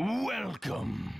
Welcome.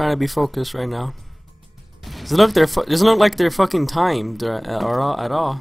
Trying to be focused right now. Doesn't look they're doesn't look like they're fucking timed uh, or, or at all.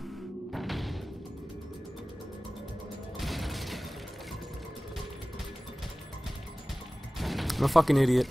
I'm a fucking idiot.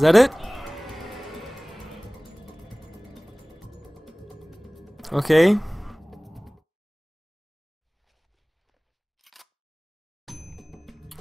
Is that it? Okay.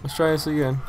Let's try this again.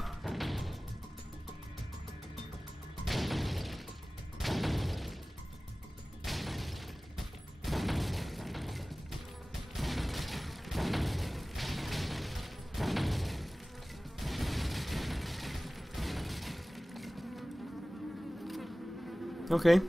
Okay.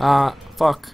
Ah, uh, fuck.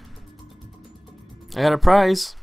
I got a prize.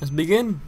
Let's begin.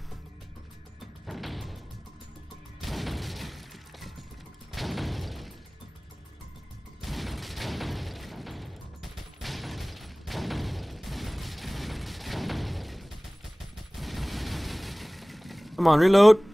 Come on, reload.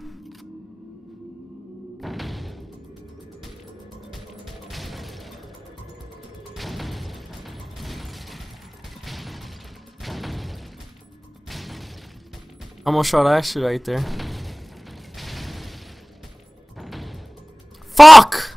Almost shot Ashley right there. Fuck!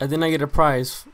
And then I get a prize.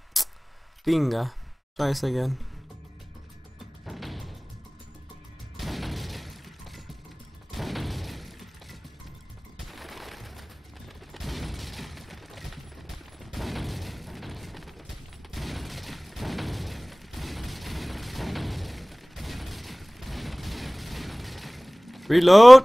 Binga. Try this again. Reload!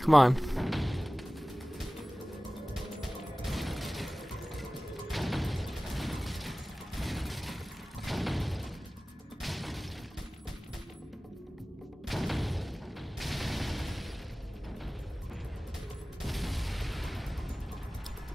Come on.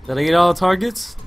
Did I get all the targets?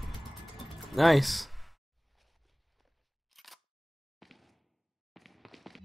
Nice.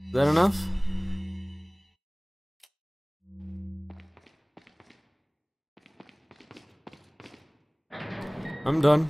Is that enough? I'm done.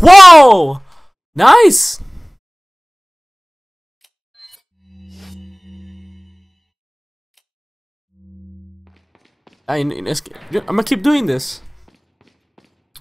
Whoa! Nice! I, I'm gonna keep doing this.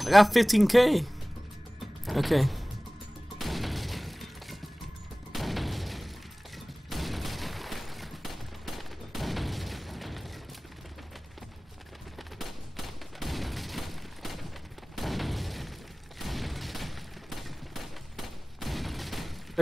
I got 15k. Okay.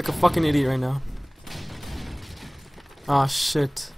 Like a fucking idiot right now. Ah, oh, shit.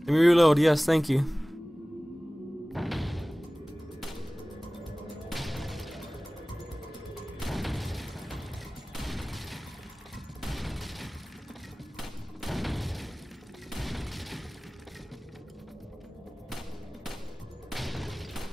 Let me reload. Yes, thank you.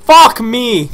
Fuck me!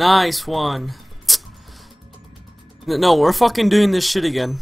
Nice one. No, we're fucking doing this shit again.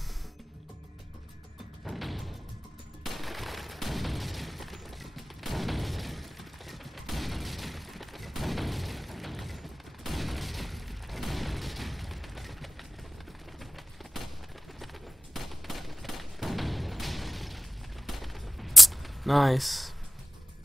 Nice.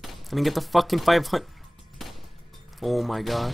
I didn't get the fucking 500. Oh my god.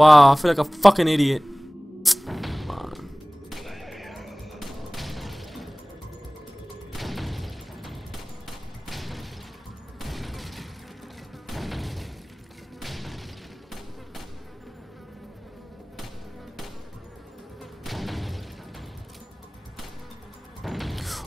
Wow, I feel like a fucking idiot.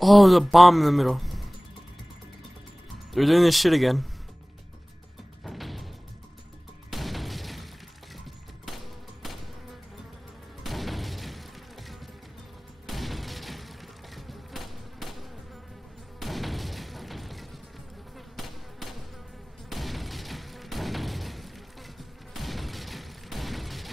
Oh, the bomb in the middle. They're doing this shit again.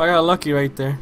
I got lucky right there.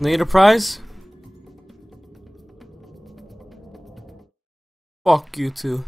Need a prize? Fuck you too.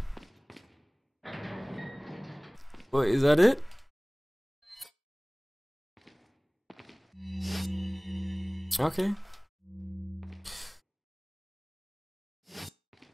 Wait, is that it? Okay.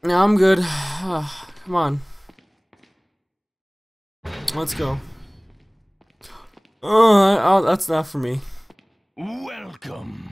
Yeah, I'm good. Ah, come on. Let's go. Oh, that's not for me. Welcome.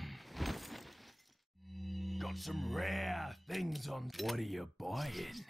Got some rare things on. What are you buying?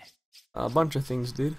A bunch of things, dude.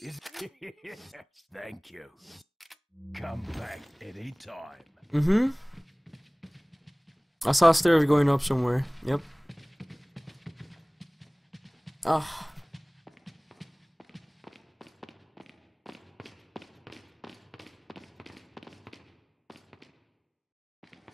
Thank you. Come back anytime. Mm-hmm. I saw stairs going up somewhere. Yep. Ah.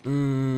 Mm.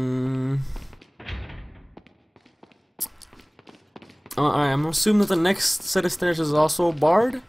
Uh, Alright, I'm assuming that the next set of stairs is also barred.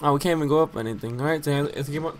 Oh, we can't even go up anything. Alright,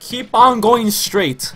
keep on going straight.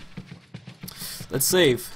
Let's save.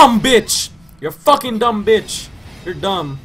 Dumb bitch! You're fucking dumb bitch. You're dumb.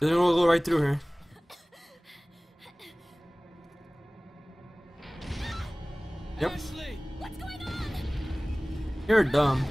They're gonna go right through here. Yep. Ashley! What's going on? You're dumb.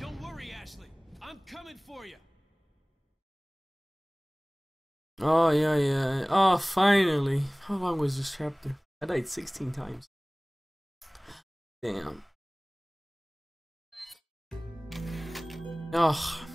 Don't worry, Ashley. I'm coming for you. Oh yeah, yeah. Oh, finally. How long was this chapter? I died 16 times. Damn. Oh.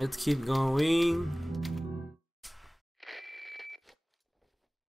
Let's keep going.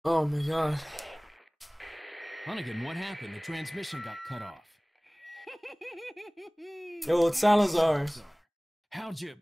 Oh my god. Hunnigan, what happened? The transmission got cut off. Yo, oh, it's Salazar. How'd you...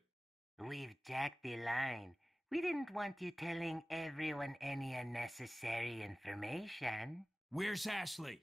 We've jacked the line. We didn't want you telling everyone any unnecessary information. Where's Ashley?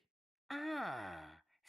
Ah,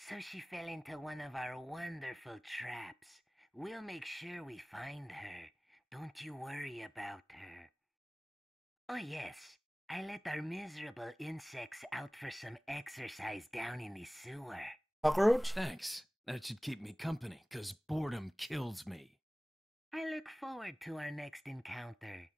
So she fell into one of our wonderful traps. We'll make sure we find her. Don't you worry about her. Oh, yes. I let our miserable insects out for some exercise down in the sewer. Cockroach? Thanks. That should keep me company, cause boredom kills me. I look forward to our next encounter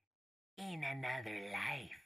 in another life.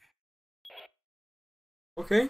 Okay.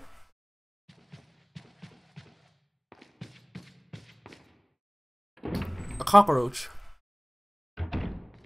Cockroach.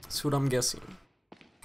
That's what I'm guessing.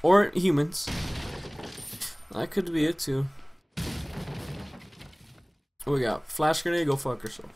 Or humans. That could be it too. What we got? Flash grenade, go fuck yourself.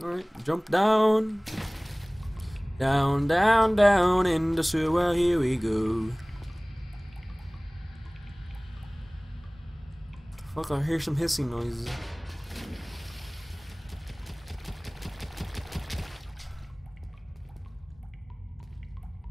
Alright, jump down. Down, down, down in the sewer, here we go. Fuck, I hear some hissing noises.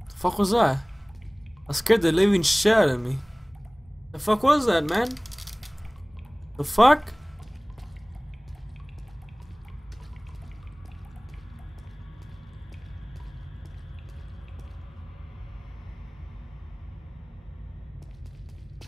The fuck was that? I scared the living shit out of me. The fuck was that, man? The fuck?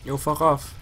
Yo, fuck off.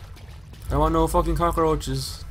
I want no fucking cockroaches.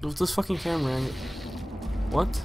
With this fucking camera. What?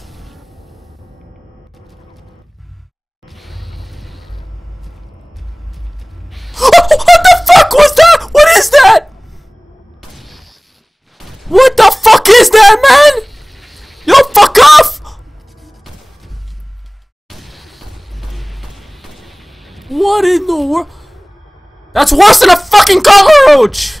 That's worse than a fucking cockroach!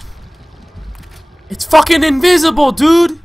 It's fucking invisible, dude!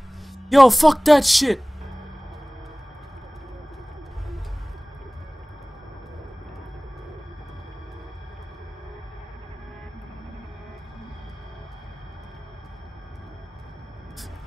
Yo, fuck that shit.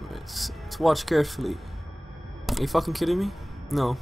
Let's, watch carefully. Are you fucking kidding me? No.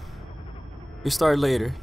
We start later.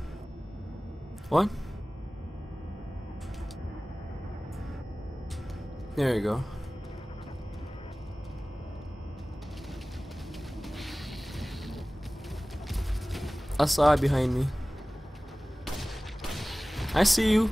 What? There you go. I saw it behind me. I see you.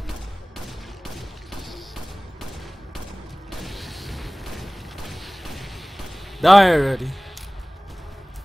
Die already.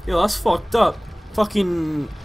Yo, that's fucked up. Fucking.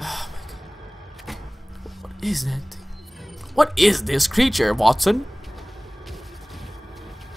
Oh my god. What is that? What is this creature, Watson?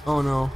Oh no.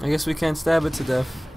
I guess we can't stab it to death.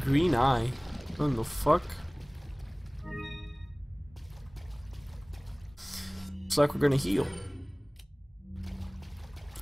Green eye. What the fuck? Looks like we're gonna heal.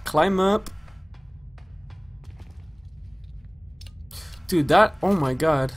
Climb up. Dude, that. Oh my god.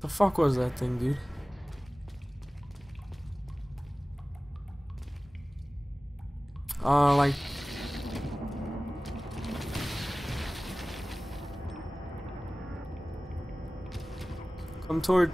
The fuck was that thing, dude? Uh, like. Come toward.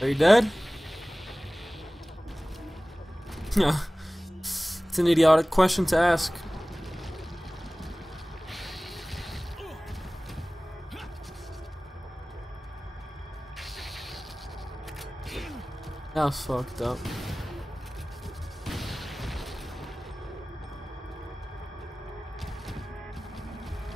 Are you dead? Yeah. An idiotic question to ask. That's fucked up.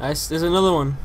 Nice, there's another one.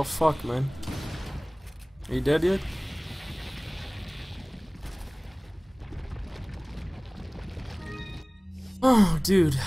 The fuck, man? Are you dead yet? Oh, dude.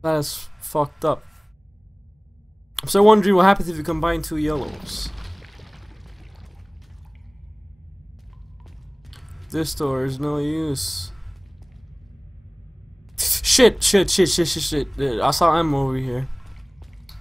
That is fucked up. I'm still wondering what happens if you combine two yellows. This door is no use. Shit, shit, shit, shit, shit, shit. Uh, I saw ammo over here.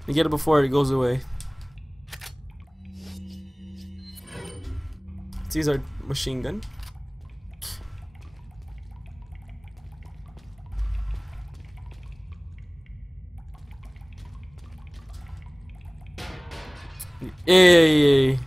Get it before it goes away. These are machine gun. Yay!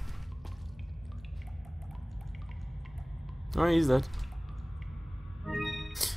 Alright, he's dead.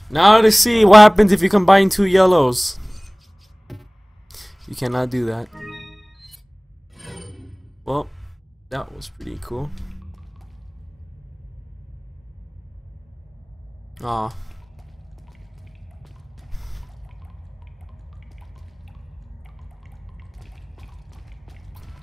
Now to see what happens if you combine two yellows. You cannot do that. Well, that was pretty cool. Ah.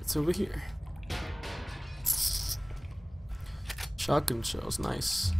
It's over here. Shotgun shells, nice.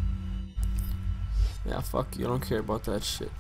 Yeah, fuck you, I don't care about that shit.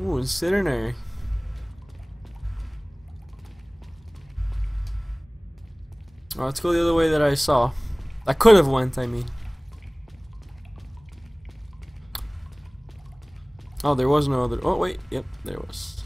Ooh, incendiary. Oh, let's go the other way that I saw. I could have went, I mean. Oh, there was no other. Oh, wait. Yep, there was.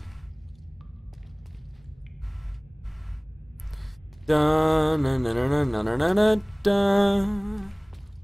Da na na na na na na na na da.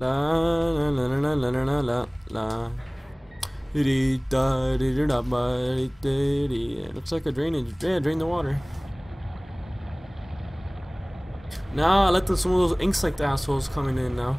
La la la la la la la la It looks like a drainage. Yeah, drain the water. Now I let the, some of those insect assholes coming in now.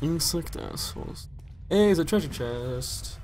Insect assholes. Hey, it's a treasure chest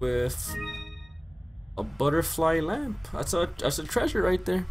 with a butterfly lamp. That's a that's a treasure right there.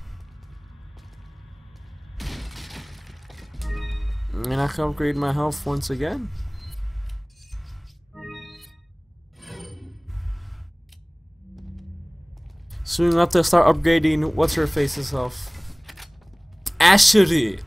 And I can upgrade my health once again. Soon I have to start upgrading what's her face's health. Ashery.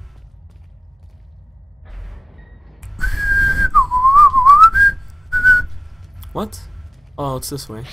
What? Oh, it's this way.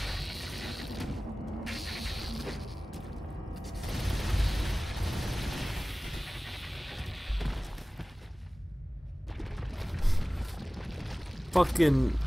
Fucking.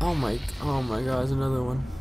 Oh my. Oh my god, there's another one.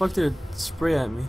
Fuck did it spray at me?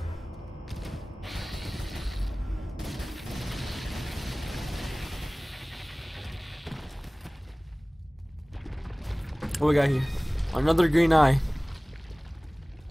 What we got here? Another green eye.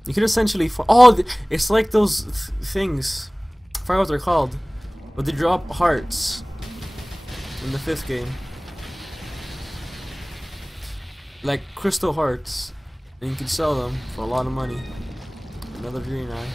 You can essentially oh, it's like those th things. I forgot what they're called, but they drop hearts in the fifth game, like crystal hearts, and you can sell them for a lot of money. Another green eye.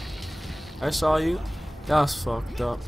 I saw you. That's fucked up.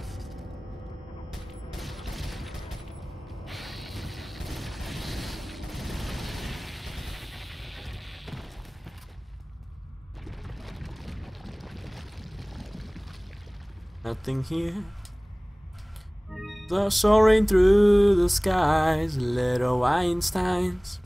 Nothing here. The soaring through the skies, little Einsteins.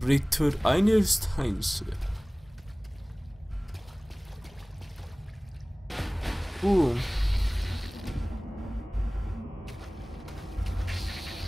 Richard Einsteins. Ooh.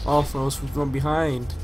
Also, from behind.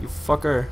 You fucker.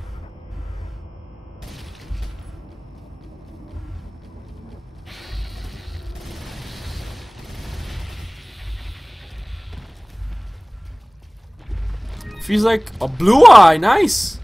She's like a blue eye, nice.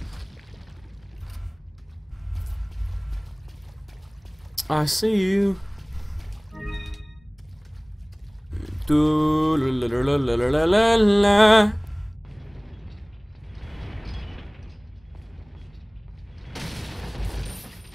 I see you.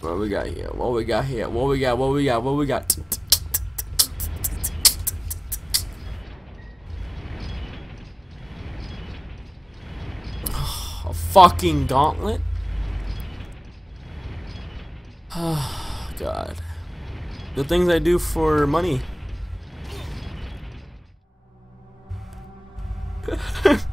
What we got here? What we got here? What we got? What we got? What we got? A fucking gauntlet? Oh, God. The things I do for money.